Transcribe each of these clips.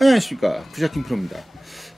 안녕하십니까. 부샤킹 프로입니다.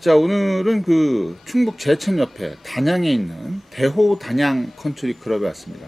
자 오늘은 그 충북 제천 옆에 단양에 있는 대호 단양 컨트리 클럽에 왔습니다.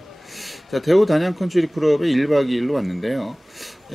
자 대호 단양 컨트리 클럽에 1박 2일로 왔는데요.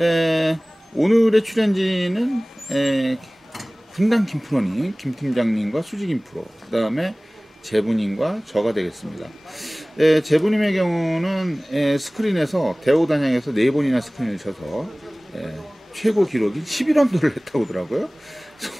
에, 오늘의 출연진은 에, 분당 김프로님 김팀장님과 수지 김프로 그 다음에 제부님과 저가 되겠습니다. 에, 제부님의 경우는 에, 스크린에서 대호 단양에서 네 번이나 스크린을 쳐서 에, 최고 기록이 11원도를 했다고 하더라고요.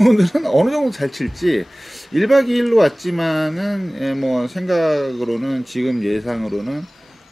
오늘은 어느 정도 잘 칠지 1박 2일로 왔지만은 예, 뭐 생각으로는 지금 예상으로는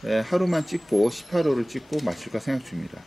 예, 하루만 찍고 18호를 찍고 마칠까 생각 중입니다.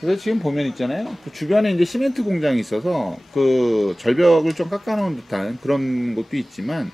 그래서 지금 보면 있잖아요. 그 주변에 이제 시멘트 공장이 있어서 그 절벽을 좀 깎아놓은 듯한 그런 것도 있지만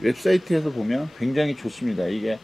웹사이트에서 보면 굉장히 좋습니다. 이게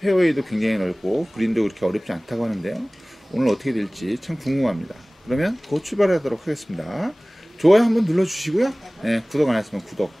페어웨이도 굉장히 넓고 그린도 그렇게 어렵지 않다고 하는데요. 오늘 어떻게 될지 참 궁금합니다. 그러면 곧 출발하도록 하겠습니다. 좋아요 한번 눌러주시고요. 네, 구독 안 했으면 구독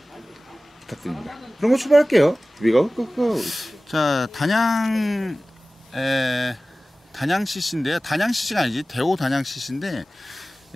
부탁드립니다. 그럼 뭐 출발할게요. 위가 끄끄. 자, 단양 에, 단양 CC인데요. 단양 CC가 아니지 대호 단양 CC인데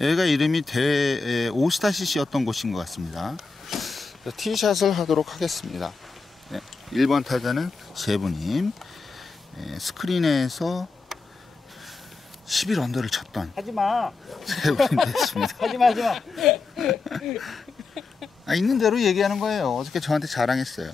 얘가 이름이 대 에, 오스타 CC였던 곳인 것 같습니다. 티샷을 하도록 하겠습니다. 네, 1번 타자는 세부님. 네, 스크린에서 11 언더를 쳤던 하지마 세부님 됐습니다. 하지마 하지마 아, 있는 대로 얘기하는 거예요. 어저께 저한테 자랑했어요.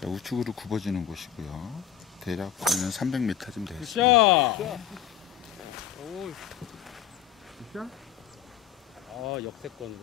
자, 우측으로 굽어지는 곳이고요. 대략 보면 300m쯤 되겠습니다. 굿샷 오 굿샷? 아 역세권으로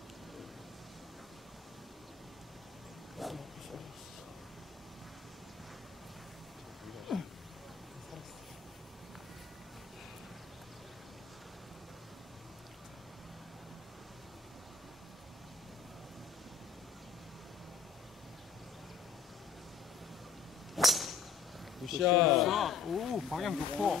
굿샷 오 방향 좋고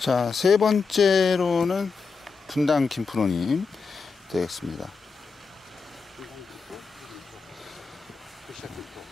자, 세 번째로는 분당 김프로님 되겠습니다.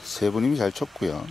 세 분님이 잘 쳤고요.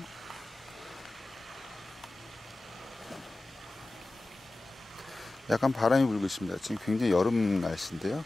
약간 바람이 불고 있습니다. 지금 굉장히 여름 날씨인데요.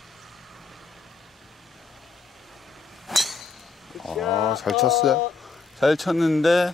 아, 잘 쳤어요. 잘 쳤는데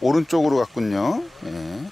오른쪽으로 갔군요. 예.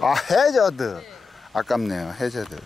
아, 해저드. 아깝네요. 해저드.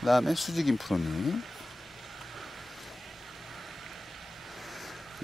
그 다음에 수지김 프로님.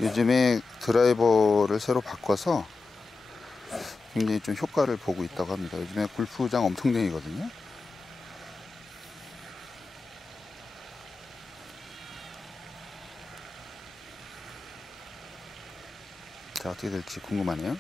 요즘에 드라이버를 새로 바꿔서 굉장히 좀 효과를 보고 있다고 합니다. 요즘에 골프장 엄청 댕이거든요. 자, 어떻게 될지 궁금하네요.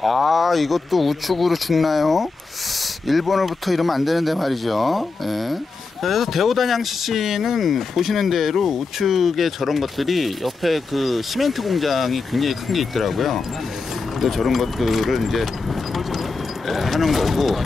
아, 이것도 우측으로 죽나요? 1번을부터 이러면 안 되는데 말이죠. 예. 그래서 대호단양 CC는 보시는 대로 우측에 저런 것들이 옆에 그 시멘트 공장이 굉장히 큰 게 있더라고요. 또 저런 것들을 이제 예, 하는 거고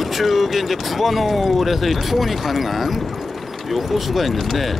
우측에 이제 9번 홀에서 이 투혼이 가능한 요 호수가 있는데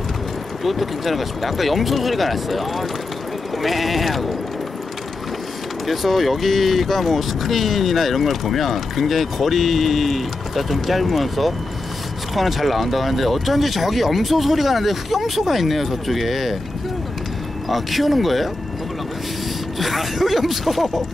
이것도 괜찮은 것 같습니다. 아까 염소 소리가 났어요. 꼬매 하고. 그래서 여기가 뭐 스크린이나 이런 걸 보면 굉장히 거리가 좀 짧으면서 스코어는 잘 나온다고 하는데 어쩐지 저기 염소 소리가 나는데 흑염소가 있네요 저쪽에 아 키우는 거예요? 흑염소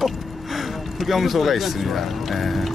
흑염소가 있습니다 예.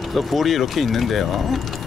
그래서 볼이 이렇게 있는데요 음,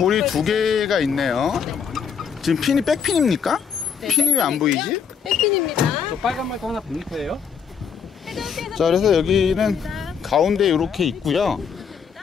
볼이 두 개가 있네요 지금 핀이 백핀입니까? 핀이 왜 안 보이지? 백핀입니다. 저 빨간 말도 하나 100m예요? 자 그래서 여기는 가운데 이렇게 있고요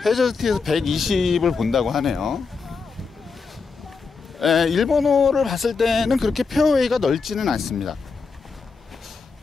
해저드티에서 120을 본다고 하네요 에, 일본어를 봤을 때는 그렇게 페어웨이가 넓지는 않습니다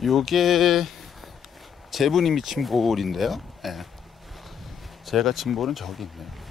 요게 제분님이 친 볼인데요 예. 제가 친 볼은 저기 있네요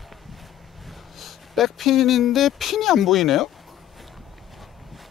백핀인데 핀이 안 보이네요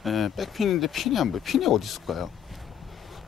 예, 백핀인데 핀이 안 보여 핀이 어디 있을까요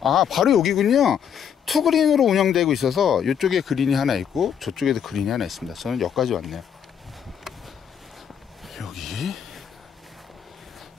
아, 바로 여기군요. 투그린으로 운영되고 있어서 이쪽에 그린이 하나 있고 저쪽에도 그린이 하나 있습니다. 저는 여기까지 왔네요. 여기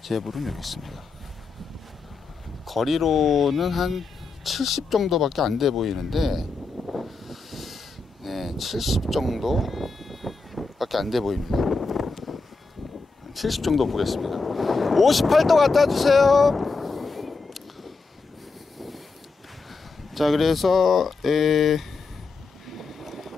제불은 여기 있습니다. 거리로는 한 70 정도밖에 안 돼 보이는데 네, 70 정도밖에 안 돼 보입니다. 70 정도 보겠습니다. 58도 갖다 주세요. 자, 그래서 에,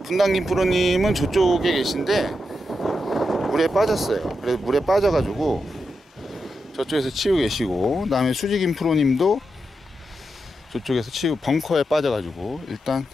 분당님 프로님은 저쪽에 계신데 물에 빠졌어요. 그래서 물에 빠져가지고 저쪽에서 치고 계시고, 그다음에 수직인 프로님도 저쪽에서 치고 벙커에 빠져가지고 일단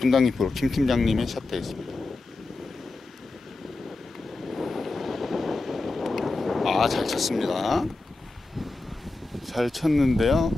분당 김프로 김 팀장님의 샷 되겠습니다. 아, 잘 쳤습니다. 잘 쳤는데요.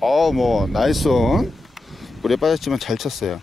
어, 뭐, nice on. 물에 빠졌지만 잘 쳤어요.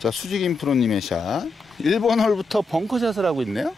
자, 수지 김 프로님의 샷. 1번 홀부터 벙커샷을 하고 있네요.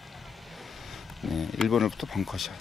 네, 1번 홀부터 벙커샷.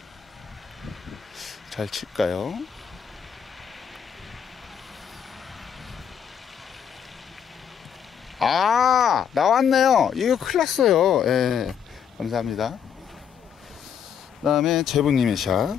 잘 칠까요? 아, 나왔네요. 이거 큰일 났어요. 예, 감사합니다. 그 다음에 제부님의 샷.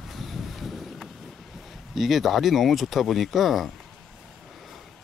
이게 날이 너무 좋다 보니까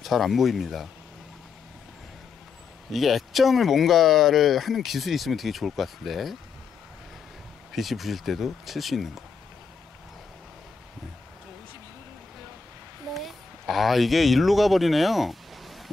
잘 안 보입니다. 이게 액정을 뭔가를 하는 기술이 있으면 되게 좋을 것 같은데 빛이 부실 때도 칠 수 있는 거. 네. 아 이게 일로 가버리네요.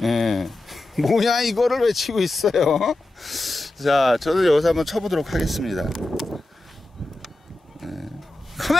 예. 뭐야 이거를 왜 치고 있어요? 자 저는 여기서 한번 쳐보도록 하겠습니다.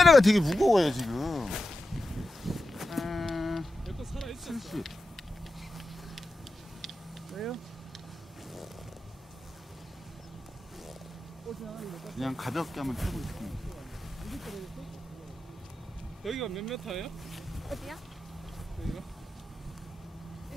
예. 카메라가 되게 무거워요 지금. 음, 여기 살아있어. 30. 왜요? 그냥 가볍게 한번 쳐보겠습니다. 여기가 몇 메타예요? 어디야? 여기가?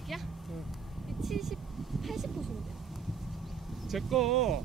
여기야? 70, 80 보시면 돼요. 제거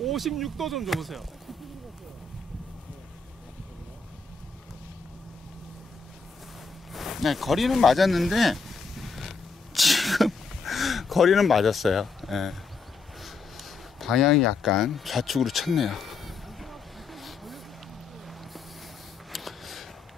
56도 좀 줘보세요. 네, 거리는 맞았는데 지금 거리는 맞았어요. 예. 방향이 약간 좌측으로 쳤네요.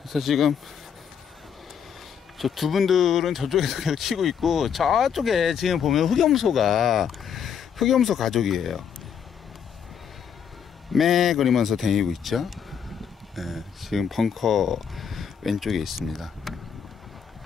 그래서 지금 저 두 분들은 저쪽에서 계속 치고 있고 저쪽에 지금 보면 흑염소가 흑염소 가족이에요. 매 그리면서 다니고 있죠. 예, 지금 벙커 왼쪽에 있습니다.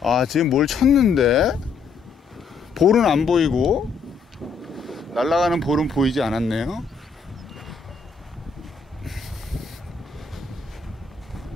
아 지금 뭘 쳤는데? 볼은 안 보이고 날아가는 볼은 보이지 않았네요.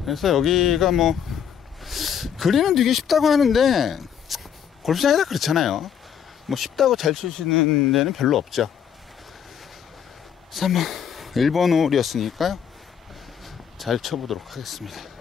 그래서 여기가 뭐 그리는 되게 쉽다고 하는데 골프장이 다 그렇잖아요. 뭐 쉽다고 잘 치시는 데는 별로 없죠. 그래서 한번 1번 홀이었으니까요. 잘 쳐보도록 하겠습니다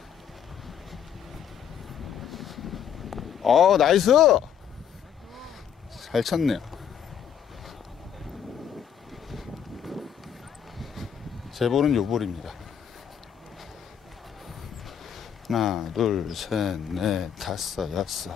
어 nice! 잘 쳤네요. 제 볼은 요 볼입니다. 하나 둘셋넷 다섯 여섯.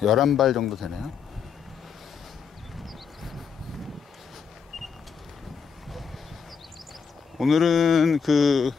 열한 발 정도 되네요. 오늘은 그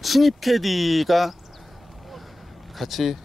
신입 캐디가 같이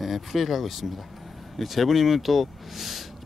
예, 프레이를 하고 있습니다. 이 제부님은 또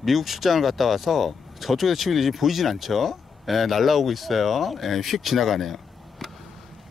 미국 출장을 갔다 와서 저쪽에서 치고 있는데 지금 보이진 않죠? 예, 날라오고 있어요. 예, 휙 지나가네요.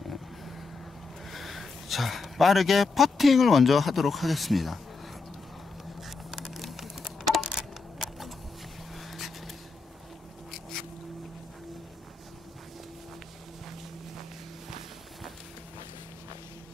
예. 자, 빠르게 퍼팅을 먼저 하도록 하겠습니다.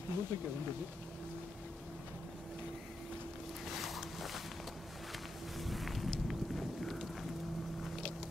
두 번째 게 언제지?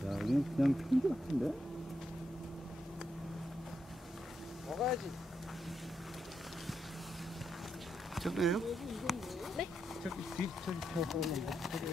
야, 이건 그냥 평지 같은데? 먹어야지. 저거예요? 네? 저기 뒤 저기 저 보는 거. 저기.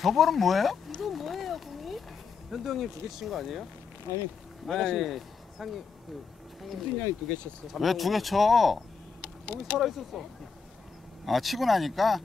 저 볼은 뭐예요? 이건 치신 거 아니에요? 아니, 아니, 아니 상이 그 김진 양이 두 개 쳤어. 왜 두 개 쳐? 거기 살아 있었어. 아 치고 나니까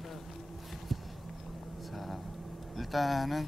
자 일단은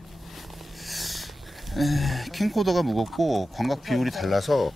에, 킹코더가 무겁고 광각 비율이 달라서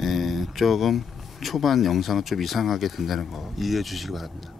에, 조금 초반 영상은 좀 이상하게 된다는 거 이해해 주시기 바랍니다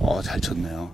어잘 쳤네요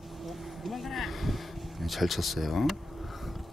네, 잘 쳤어요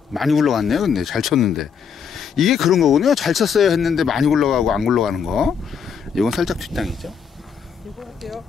많이 굴러갔네요 근데 잘 쳤는데 이게 그런 거군요 잘 쳤어요 했는데 많이 굴러가고 안 굴러가는 거 이건 살짝 뒷땅이죠 들고 볼게요.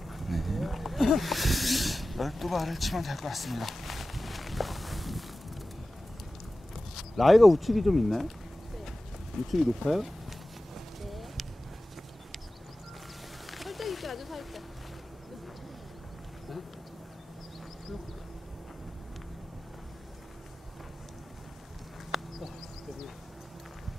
12발을 치면 될 것 같습니다. 나이가 우측이 좀 있나요? 우측이 높아요? 네. 살짝 있죠, 아주 살짝.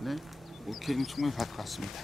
네. 오케이는 충분히 받을 것 같습니다.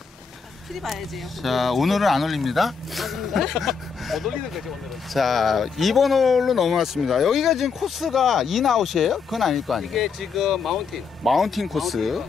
트리 봐야지요. 자, 오늘은 안 올립니다. 못 올리는 거지 오늘은. 자, 2번 홀로 넘어왔습니다. 여기가 지금 코스가 in out이에요? 그건 아닐 거 아니에요? 이게 지금 마운틴. 마운틴 코스.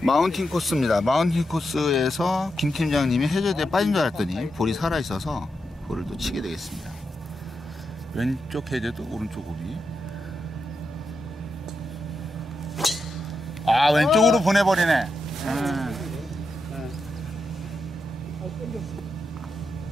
마운틴 코스입니다. 마운틴 코스에서 김 팀장님이 해저드에 빠진 줄 알았더니 볼이 살아있어서 볼을 또 치게 되겠습니다. 왼쪽 해저드, 오른쪽 오비. 아, 왼쪽으로 보내버리네. 음.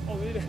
어왜 이래? 자,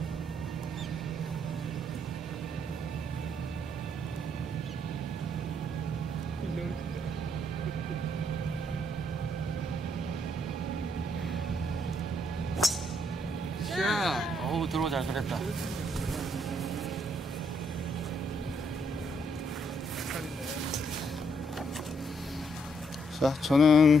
자, 저는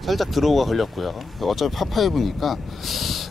살짝 드로우가 걸렸고요. 어차피 파파이브니까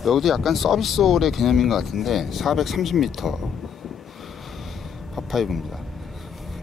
여기도 약간 서비스 홀의 개념인 것 같은데 430m 파파이브입니다.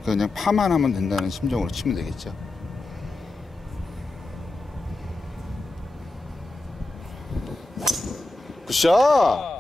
그냥 파만 하면 된다는 심정으로 치면 되겠죠. 굿샷!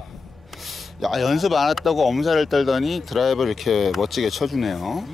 야, 연습 안 했다고 엄살을 떨더니 드라이버를 이렇게 멋지게 쳐주네요.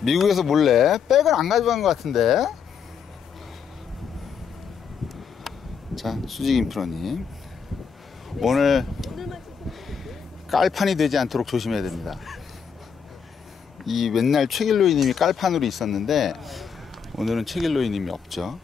미국에서 몰래 백을 안 가져간 것 같은데. 자, 수직인 프로님. 오늘 깔판이 되지 않도록 조심해야 됩니다. 이 맨날 최길로이님이 깔판으로 있었는데 오늘은 최길로이님이 없죠.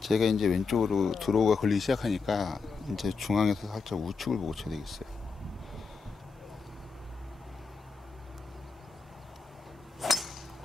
제가 이제 왼쪽으로 드로우가 걸리기 시작하니까 이제 중앙에서 살짝 우측을 보고 쳐야 되겠어요.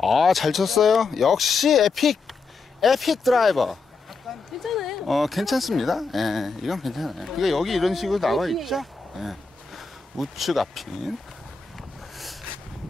아, 잘 쳤어요. 역시 에픽, 에픽 드라이버. 괜찮아요. 어, 괜찮습니다. 예, 이건 괜찮아요. 그러니까 여기 이런 식으로 나와 있죠? 예. 우측 앞핀.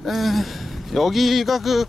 에, 여기가 그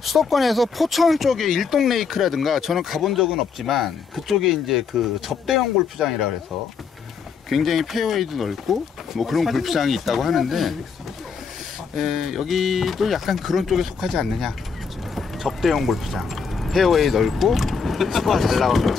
수도권에서 포천 쪽에 일동 레이크라든가 저는 가본 적은 없지만 그쪽에 이제 그 접대형 골프장이라 그래서 굉장히 페어웨이도 넓고 뭐 그런 골프장이 있다고 하는데 에, 여기도 약간 그런 쪽에 속하지 않느냐 접대형 골프장 페어웨이 넓고 스코어 잘 나오는 에,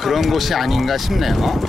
그런 곳이 아닌가 싶네요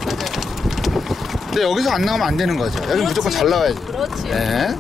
근데 여기서 안 나오면 안 되는 거죠 여기 무조건 잘 나와야지 그렇지. 네.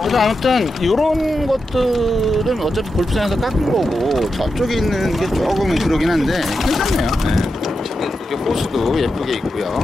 그래서 아무튼 이런 것들은 어차피 골프장에서 깎은 거고 저쪽에 있는 게 조금 그러긴 한데 괜찮네요. 네. 이렇게 호수도 예쁘게 있고요.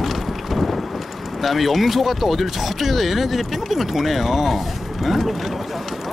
그다음에 염소가 또 어디를 저쪽에서 얘네들이 빙글빙글 도네요. 네?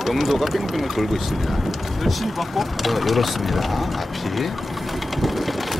염소가 빙글빙글 돌고 있습니다. 열심히 받고. 어, 이렇습니다. 앞이.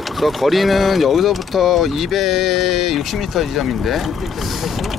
그래서 거리는 여기서부터 260m 지점인데,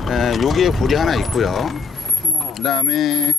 에, 여기에 볼이 하나 있고요. 그 다음에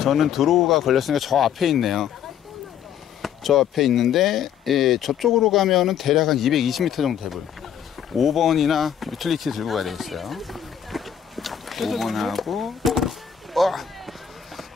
저는 드로우가 걸렸으니까 저 앞에 있네요. 저 앞에 있는데, 예, 저쪽으로 가면은 대략 한 220m 정도 돼버려요. 5번이나 유틸리티 들고 가야 되겠어요. 5번하고, 어,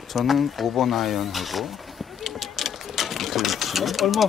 저는 5번 아이언하고, 유틸리티. 얼마?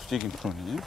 수지 김 프로님.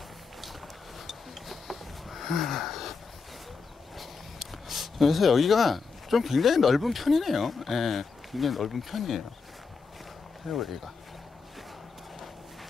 그래서 여기가 좀 굉장히 넓은 편이네요. 예, 굉장히 넓은 편이에요. 페어웨이가.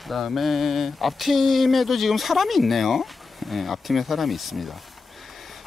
그 다음에 앞팀에도 지금 사람이 있네요. 예, 앞팀에 사람이 있습니다.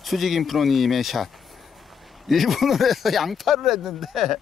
수직인 프로님의 샷. 일본어로 해서 양파를 했는데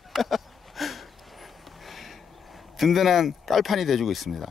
든든한 깔판이 돼주고 있습니다.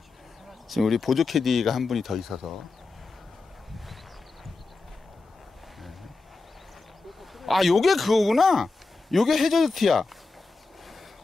지금 우리 보조 캐디가 한 분이 더 있어서 아 요게 그거구나 요게 해저드 티야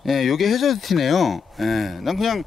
예 요게 해저드 티네요 예난 그냥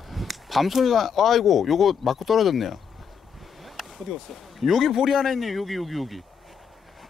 밤송이가 아이고 요거 맞고 떨어졌네요 어디 갔어? 여기 볼이 하나 있네요 여기 여기 여기.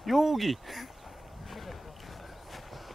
여기.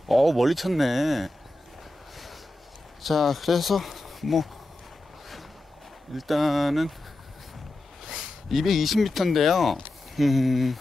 어 멀리 쳤네. 자 그래서 뭐 일단은 220m인데요. 음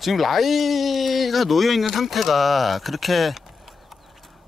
지금 라이가 놓여 있는 상태가 그렇게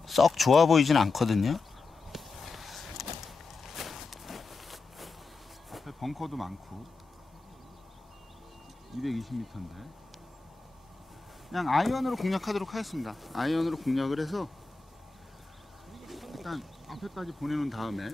썩 좋아 보이진 않거든요. 벙커도 많고 220m인데. 그냥 아이언으로 공략하도록 하겠습니다. 아이언으로 공략을 해서 일단 앞에까지 보내놓은 다음에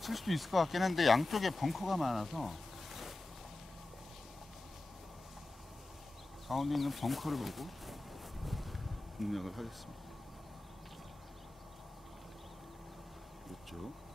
칠 수도 있을 것 같긴 한데 양쪽에 벙커가 많아서 가운데 있는 벙커를 보고 공략을 하겠습니다. 이쪽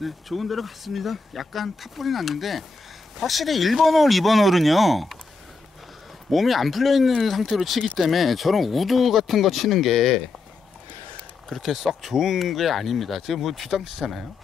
네, 좋은 데로 갔습니다. 약간 탑볼이 났는데 확실히 1번 홀, 2번 홀은요 몸이 안 풀려 있는 상태로 치기 때문에 저런 우드 같은 거 치는 게 그렇게 썩 좋은 게 아닙니다. 지금 뭐 주장 치잖아요.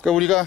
그러니까 우리가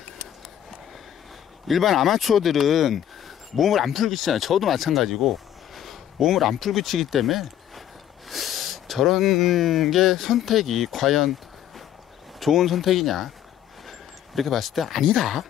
일반 아마추어들은 몸을 안 풀고 치잖아요. 저도 마찬가지고 몸을 안 풀고 치기 때문에 저런 게 선택이 과연 좋은 선택이냐 이렇게 봤을 때 아니다.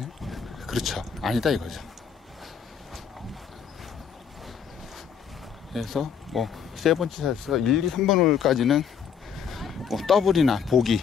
예? 그렇죠. 아니다 이거죠. 그래서 뭐 세 번째 샷에서 1, 2, 3번 홀까지는 뭐 더블이나 보기,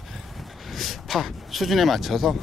파 수준에 맞춰서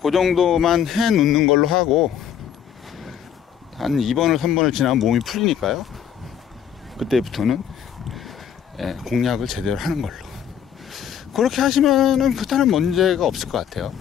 그 정도만 해 놓는 걸로 하고 한 2번을 3번을 지나면 몸이 풀리니까요. 그때부터는 예, 공략을 제대로 하는 걸로. 그렇게 하시면은 그다는 문제가 없을 것 같아요.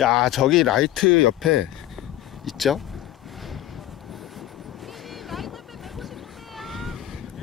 야, 저기 라이트 옆에 있죠?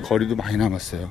거리도 많이 남았어요.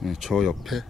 네, 저 옆에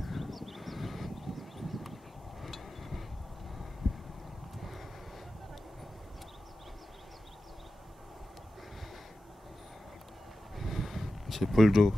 제 볼도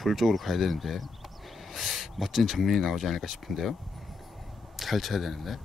볼 쪽으로 가야 되는데 멋진 장면이 나오지 않을까 싶은데요. 잘 쳐야 되는데.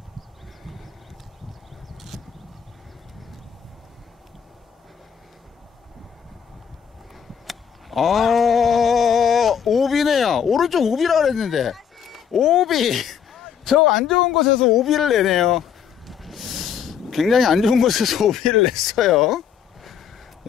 아, 오비네요. 오른쪽 오비라 그랬는데. 오비. 저 안 좋은 곳에서 오비를 내네요. 굉장히 안 좋은 곳에서 오비를 냈어요.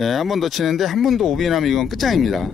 예, 한 번 더 치는데 한 번 더 오비 나면 이건 끝장입니다.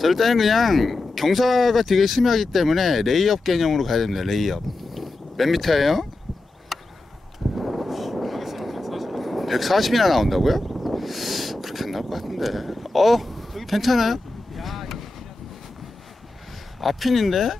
자, 일단은 그냥 경사가 되게 심하기 때문에 레이업 개념으로 가야 됩니다. 레이업. 몇 미터예요? 140이나 나온다고요? 그렇게 안 나올 것 같은데. 어, 괜찮아요? 앞핀인데?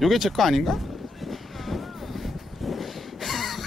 요게 제 거 아닌가?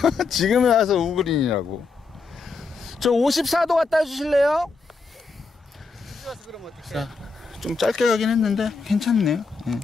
지금에 와서 우그린이라고. 저 54도 갖다 주실래요? 자, 좀 짧게 가긴 했는데 괜찮네요. 예.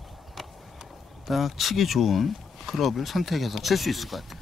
딱 치기 좋은 클럽을 선택해서 칠 수 있을 것 같아요.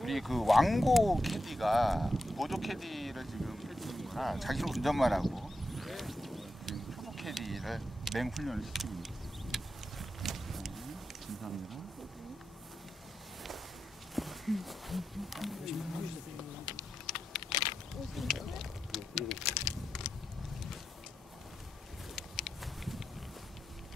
우리 그 왕고 캐디가 보조 캐디를 지금 해주는 거라 자기는 운전만 하고 지금 초보 캐디를 맹 훈련을 시키고 거예요. 네, 감사합니다.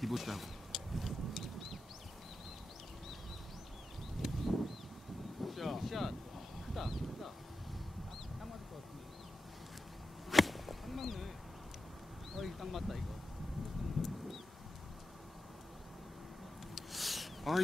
디보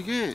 이게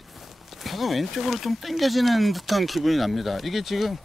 계속 왼쪽으로 좀 당겨지는 듯한 기분이 납니다. 이게 지금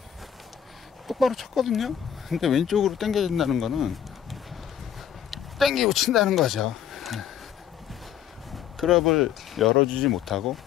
똑바로 쳤거든요. 근데 왼쪽으로 당겨진다는 거는 당기고 친다는 거죠. 클럽을 열어주지 못하고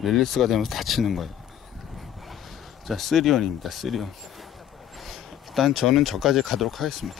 릴리스가 되면서 다치는 거예요. 자, 쓰리온입니다. 쓰리온. 일단 저는 저까지 가도록 하겠습니다.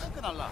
탱크 날라.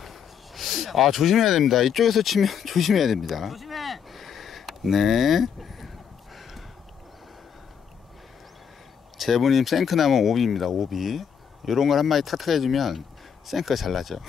아, 조심해야 됩니다. 이쪽에서 치면 조심해야 됩니다. 조심해. 네. 제부님 생크 나면 오비입니다. 오비. 요런 걸 한 마디 탁탁 해주면 생크가 잘 나죠.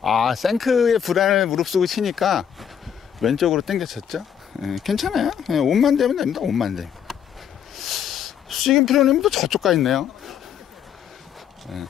아, 생크의 불안을 무릅쓰고 치니까 왼쪽으로 당겨쳤죠? 예, 괜찮아요. 예, 옷만 되면 됩니다. 옷만 되면. 수직인 프로님도 저쪽 가 있네요. 예.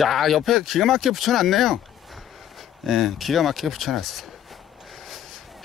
자, 옆에 기가 막히게 붙여놨네요. 예, 기가 막히게 붙여놨어.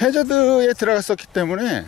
해저드에 들어갔었기 때문에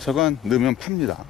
저건 넣으면 팝니다.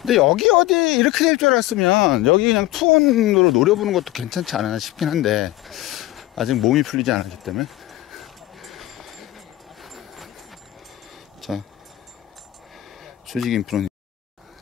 근데 여기 어디 이렇게 될 줄 알았으면 여기 그냥 투혼으로 노려보는 것도 괜찮지 않나 싶긴 한데 아직 몸이 풀리지 않았기 때문에 자 조직 인 프로님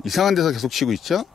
이상한 데서 계속 치고 있죠?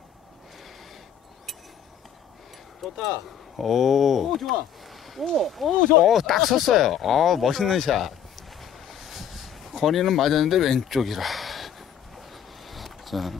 좋다. 오, 오 좋아. 오, 오 좋아. 어, 딱 섰어요. 아, 멋있는 샷. 거리는 맞았는데 왼쪽이라. 자.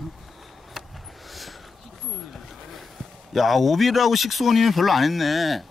야, 오비라고 식스온이면 별로 안 했네.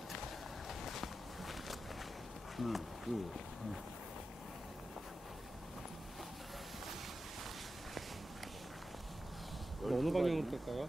어느 방향으로 뺄까요?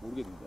모르겠는데.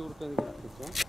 이쪽으로 빼는 게 낫겠죠?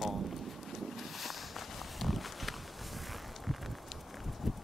더.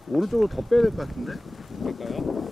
오른쪽으로 더 빼야 될 것 같은데? 뺄까요?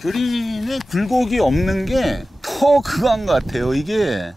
그린에 굴곡이 없는 게 더 그거한 것 같아요. 이게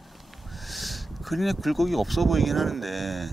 그린에 굴곡이 없어 보이긴 하는데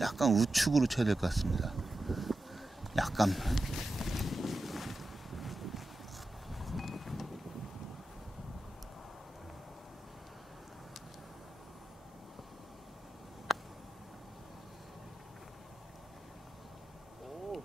약간 우측으로 쳐야 될 것 같습니다. 약간.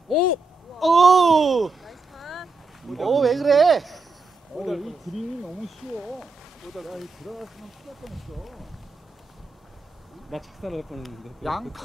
오. 오. 나이스 파. 오, 왜 그래? 어, 이 그린이 너무 쉬워. 야, 이 들어갔으면 큰일 뻔했어. 나 착살할 뻔했는데. 양파.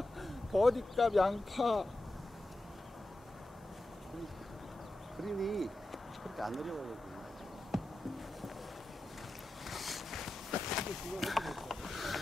버디값 양파. 그린이 그렇게 안 내려와야지.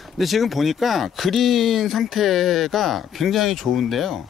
근데 지금 보니까 그린 상태가 굉장히 좋은데요.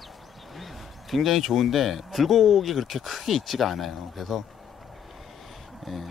굉장히 좋은데 굴곡이 그렇게 크게 있지가 않아요. 그래서 예,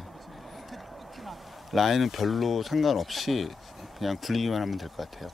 라인은 별로 상관없이 그냥 굴리기만 하면 될 것 같아요.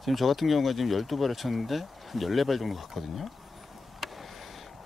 지금 저 같은 경우가 지금 12발을 쳤는데 한 14발 정도 갔거든요.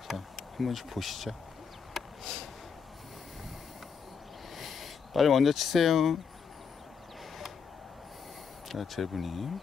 자, 한 번씩 보시죠. 빨리 먼저 치세요. 자, 제부님.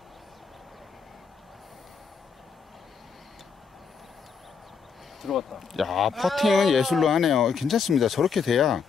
들어갔다. 야, 퍼팅은 예술로 하네요. 괜찮습니다. 저렇게 돼야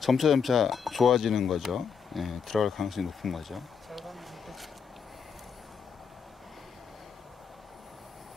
점차 점차 좋아지는 거죠. 예, 들어갈 가능성이 높은 거죠.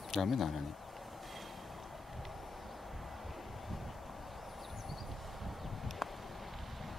그 다음에 나란히.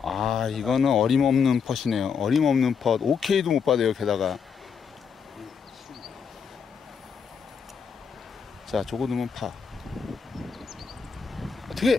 아, 이거는 어림없는 펫이네요. 어림없는 펫. 오케이도 못 받아요, 게다가. 자, 저거 넣으면 파. 어떻게?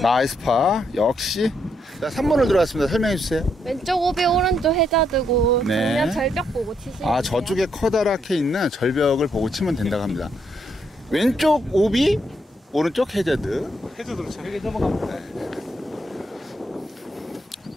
nice par. 역시. 자, 3번 홀 들어왔습니다. 설명해 주세요. 왼쪽 오비 오른쪽 해저드고 네. 정면 절벽 보고 치시면 아, 저쪽에 커다랗게 있는 절벽을 보고 치면 된다고 합니다. 왼쪽 오비, 오른쪽 해저드. 해저드로 차. 여기 넘어가면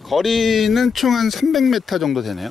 거리는 총 한 300m 정도 되네요.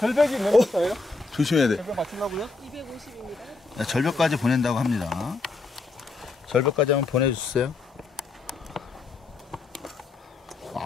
절벽이 몇 미터예요? 조심해야 돼. 절벽 맞추려고요? 250입니다. 네, 절벽까지 보낸다고 합니다. 절벽까지 한번 보내주세요.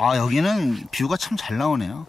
아 여기는 뷰가 참 잘 나오네요.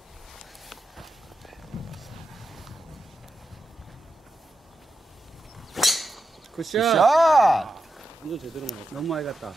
굿샷. 샷! 완전 제대로 먹었어. 너무 많이 갔다.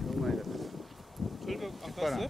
너무 많이 갔다. 뒷바람.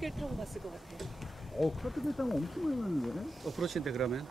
길 타고 갔을 것 같아요. 어 카트길 타면 엄청 많이 가는데? 어프로치인데 그러면?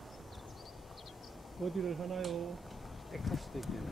어디를 하나요? 백할 수도 있겠네.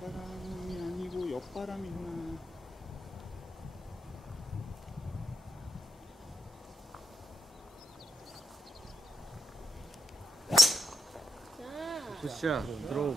뒷바람이 아니고 옆바람이구나. 자, 굿샷. 들어오.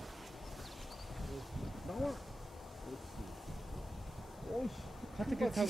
카트길 타고.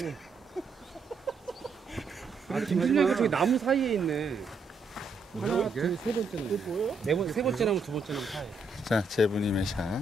아, 김준영이 저기 나무 사이에 있네. 하나, 둘, 세 번째 나무. 뭐예요? 네 번, 세 번째 나무, 두 번째 나무 사이. 자 제부님의 샷.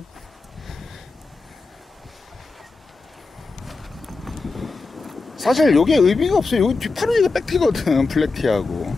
사실 여기에 의미가 없어요. 여기 뒷파르기가 백티거든 블랙티하고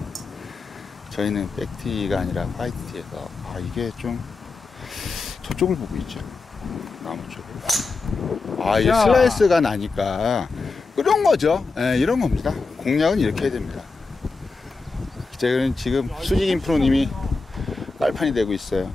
저희는 back tee가 아니라 white tee에서 아 이게 좀 저쪽을 보고 있죠. 나무 쪽을. 아 이게 자. 슬라이스가 나니까 이런 거죠. 예, 이런 겁니다. 공략은 이렇게 해야 됩니다. 제가 지금 수지 김 프로님이 깔판이 되고 있어요.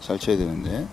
잘 쳐야 되는데.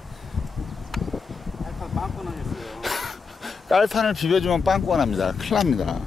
깔판을 비벼주면 빵꾸가 납니다. 큰일 납니다.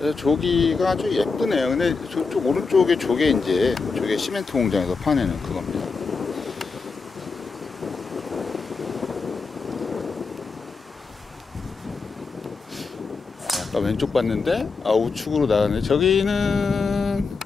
네. 조기가 아주 예쁘네요. 근데 저쪽 오른쪽에 조개 이제 조개 시멘트 공장에서 파내는 그겁니다. 왼쪽 봤는데 아 우측으로 나가네. 저기는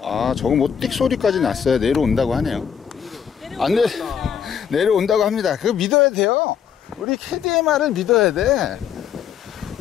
아 저거 뭐띡 소리까지 났어요. 내려온다고 하네요. 안 내, 내려온다고 합니다. 그거 믿어야 돼요. 우리 말을 믿어야 돼.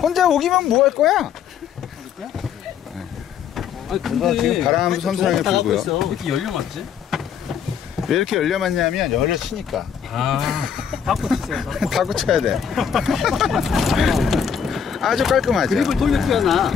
혼자 오기만 뭐 할 거야? 아니, 그래서 지금 바람 선선하게 불고요. 이렇게 열려 맞지? 왜 이렇게 열려 맞냐면 열려 치니까 아, 바꿔 치세요. 타고 쳐야 돼. 아주 깔끔하죠. 드립을 돌렸잖아.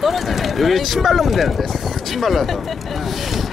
떨어지네요. 여기 침 바르면 되는데 싹침 발라서.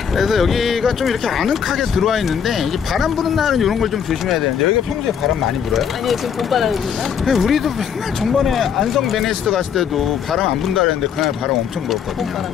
그래서 여기가 좀 이렇게 아늑하게 들어와 있는데 이제 바람 부는 날은 이런 걸 좀 조심해야 되는데 여기가 평소에 바람 많이 불어요? 아니요, 지금 봄바람입니다. 근데 우리도 맨날 전번에 안성 베네스트 갔을 때도 바람 안 분다 그랬는데 그날 바람 엄청 불었거든요. 봄바람.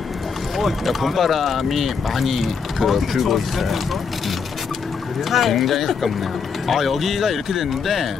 그러니까 봄바람이 많이 그 불고 있어요. 음. 굉장히 가깝네요. 아 여기가 이렇게 됐는데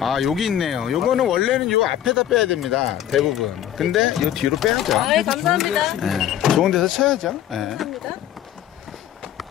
아 여기 있네요. 요거는 원래는 요 앞에다 빼야 됩니다. 대부분. 근데 요 뒤로 빼야죠. 아이, 감사합니다. 예, 좋은 데서 쳐야죠. 예. 감사합니다.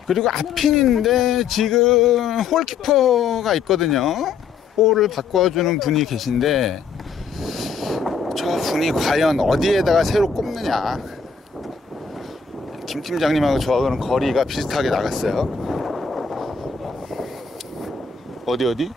그리고 앞핀인데 지금 홀키퍼가 있거든요. 홀을 바꿔주는 분이 계신데 저 분이 과연 어디에다가 새로 꼽느냐. 김 팀장님하고 저하고는 거리가 비슷하게 나갔어요. 어디 어디?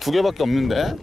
두 개밖에 없는데.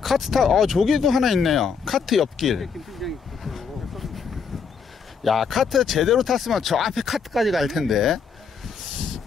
카트 타, 아 저기도 하나 있네요. 카트 옆길. 야 카트 제대로 탔으면 저 앞에 카트까지 갈 텐데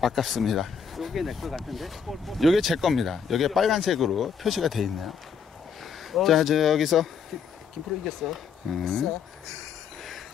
아깝습니다 요게 내거 같은데? 요게 제 겁니다 여기에 빨간색으로 표시가 돼 있네요 어. 자 저기서 김프로 이겼어. 음,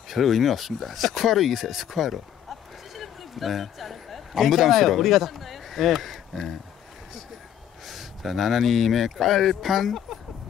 별 의미 없습니다 스코어로 이기세요 스코어로 네. 안 부담스러워 우리가 다. 예. 자, 나나님의 깔판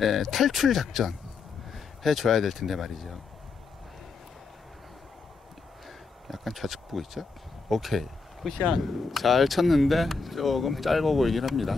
예, 탈출 작전 해줘야 될 텐데 말이죠 약간 좌측 보고 있죠 오케이 굿샷. 잘 쳤는데 조금 짧아 보이긴 합니다.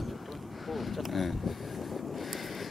예.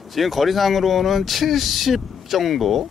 지금 거리상으로는 70 정도.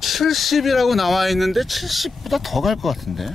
70이라고 나와 있는데 70보다 더 갈 것 같은데.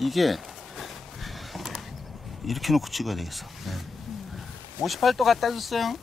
네. 이게 이렇게 놓고 찍어야 되겠어. 58도 갖다 주세요.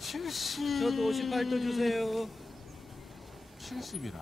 70. 저도 58도 주세요. 70이라.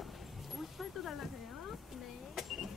58도 달라세요. 네.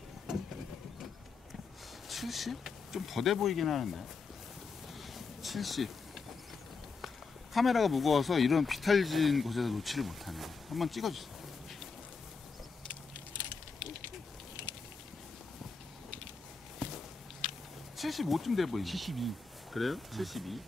70? 좀 더 돼 보이긴 하는데 70 카메라가 무거워서 이런 비탈진 곳에서 놓지를 못하네요 한번 찍어주세요 75쯤 돼 보이네. 72. 그래요? 72.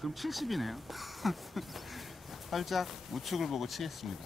그럼 70이네요. 살짝 우측을 보고 치겠습니다.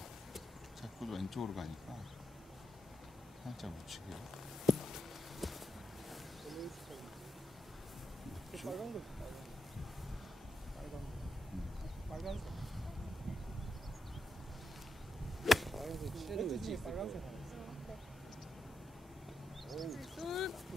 자꾸 왼쪽으로 가니까 살짝 우측이요.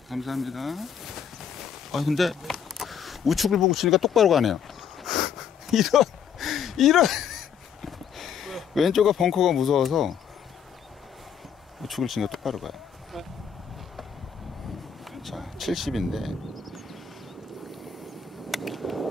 감사합니다. 아 근데 우측을 보고 치니까 똑바로 가네요. 이런 이런 왼쪽가 벙커가 무서워서 우측을 치니까 똑바로 가요. 자 70인데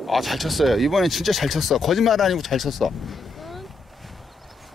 아 잘 쳤어요. 이번엔 진짜 잘 쳤어. 거짓말 아니고 잘 쳤어.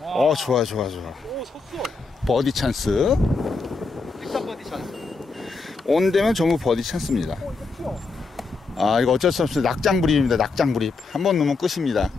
어 좋아 좋아 좋아. 버디 찬스. 온 되면 전부 버디 찬스입니다. 아 이거 어쩔 수 없어요. 낙장 불입입니다. 낙장 불입. 한번 넣으면 끝입니다.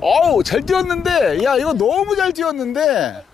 어우 잘 뛰었는데 야 이거 너무 잘 뛰었는데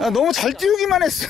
야, 너무 잘 뛰기만 했어요.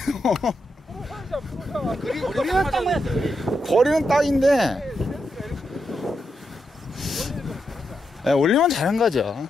딱. 거리는 딱인데 예, 올리면 잘한 거죠.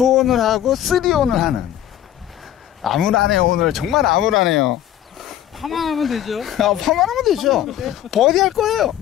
two on을 하고 three on을 하는 암울하네요 오늘 정말 암울하네요. 파만 하면 되죠. 아, 파만 하면 되죠. 버디 할 거예요.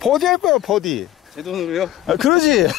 버디 할 거예요 버디. 제 돈으로요? 아, 그러지.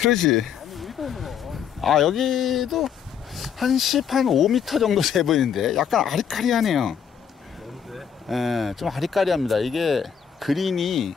그러지. 아 여기도 한 10, 한 5m 정도 돼 보이는데 약간 아리까리하네요. 예, 좀 아리까리합니다. 이게 그린이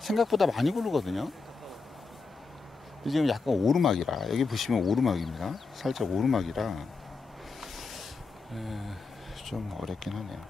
생각보다 많이 구르거든요. 지금 약간 오르막이라 여기 보시면 오르막입니다. 살짝 오르막이라 예, 좀 어렵긴 하네요.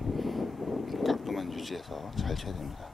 음, 각도만 유지해서 잘 쳐야 됩니다.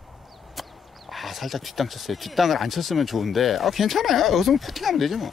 아 살짝 뒷땅 쳤어요. 뒷땅을 안 쳤으면 좋은데 아 괜찮아요. 여기서 퍼팅하면 되죠 뭐.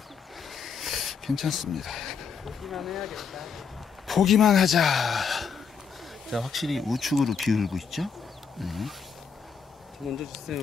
괜찮습니다. 보기만 해야겠다. 보기만 하자. 자 확실히 우측으로 기울고 있죠. 저 먼저 주세요.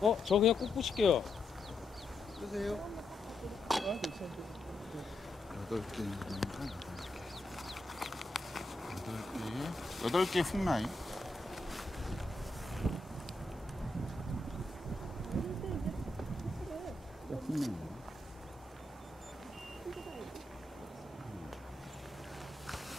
어, 저 그냥 꾹 부실게요. 쓰세요. 여덟 개 여덟 개 여덟 개 훅라인.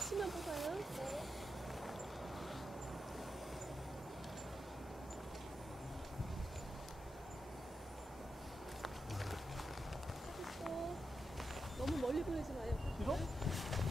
치면 뽑아요. 어, 너무 멀리 보내지 마요.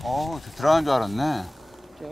어 들어간 줄 알았네. 자,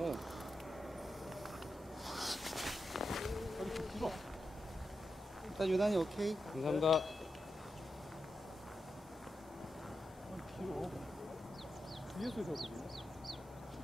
일단 유난히 오케이. 감사합니다.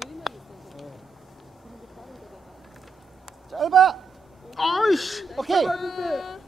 여기만 있어. 그리고 다른 데다가. 짧아. 아이씨. 오케이. 아,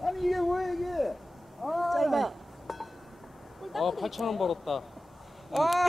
아니 이게 뭐야 이게? 짧아. 아, 8,000원 벌었다. 아.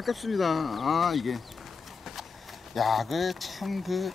아 아깝습니다. 아 이게 야 그 참 그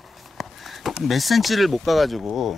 몇 센치를 못 가가지고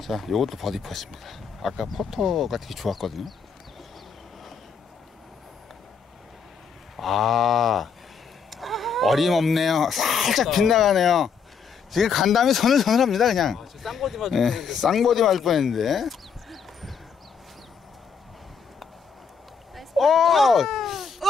자 요것도 버디 퍼트입니다. 아까 퍼터가 되게 좋았거든요. 아 어림없네요. 살짝 빗나가네요. 지금 간 다음에 서늘서늘합니다 그냥. 아, 저 쌍거지 맞을 예, 뻔했는데. 쌍버디 맞을 뻔했는데. 어!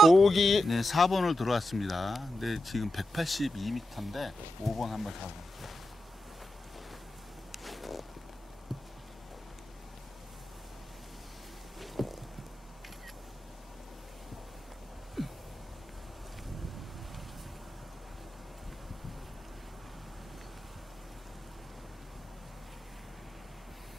보기 네, 4번을 들어왔습니다. 근데 지금 182m인데 5번 한번 가보.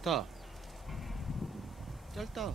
좋다. 짧다.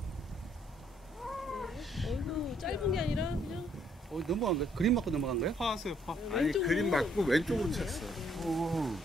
어이구, 짧은 게 아니라 그냥 어 넘어간 거야? 그린 맞고 넘어간 거야? 파하세요, 파. 아니 왼쪽으로. 그린 맞고 왼쪽으로 쳤어. 오.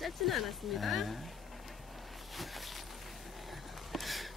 짧지는 않았습니다. 네.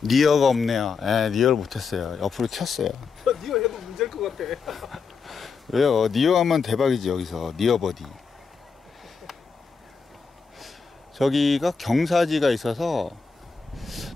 near가 없네요. 예, near를 못했어요. 옆으로 튀었어요. near 해도 문제일 것 같아. 왜요? near 하면 대박이지 여기서 near 버디. 저기가 경사지가 있어서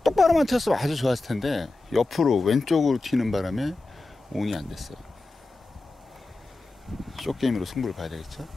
똑바로만 튀었으면 아주 좋았을 텐데 옆으로 왼쪽으로 튀는 바람에 온이 안 됐어요. 쇼게임으로 승부를 봐야 되겠죠?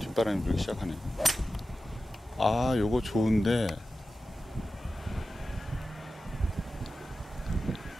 뒷바람이 불기 시작하네요. 아, 요거 좋은데.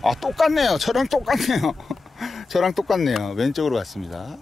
아, 똑같네요. 저랑 똑같네요. 저랑 똑같네요. 왼쪽으로 갔습니다.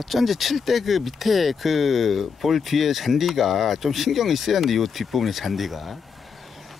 어쩐지 칠 때 그 밑에 그 볼 뒤에 잔디가 좀 신경이 쓰였는데 요 뒷부분에 잔디가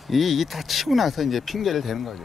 이, 이게 다 치고 나서 이제 핑계를 대는 거죠.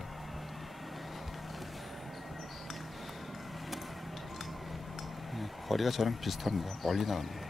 네, 거리가 저랑 비슷합니다. 멀리 나갑니다.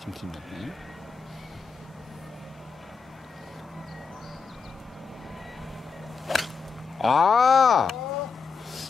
김 팀장님. 아!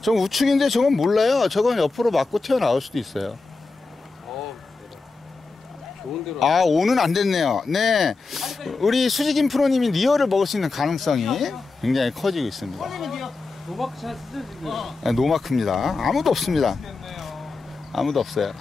저 우측인데 저건 몰라요. 저건 옆으로 맞고 튀어나올 수도 있어요. 아, 온은 안 됐네요. 네. 우리 수지김 프로님이 리어를 먹을 수 있는 가능성이 굉장히 커지고 있습니다. 노마크 찬스죠 지금. 네, 노마크입니다. 아무도 없습니다. 아무도 없어요.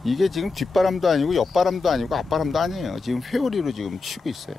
이게 지금 뒷바람도 아니고 옆바람도 아니고 앞바람도 아니에요. 지금 회오리로 지금 치고 있어요.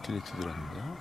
유틸리티 들었는데요.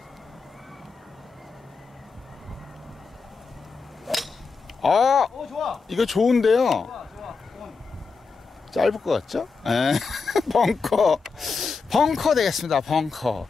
아! 어 좋아. 이거 좋은데요. 좋아 좋아. 짧을 것 같죠? 에 벙커. 벙커 되겠습니다. 벙커.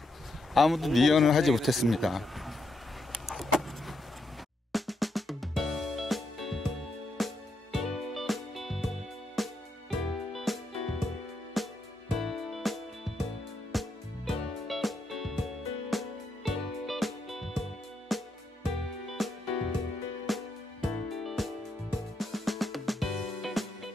아무도 미연을 하지 못했습니다.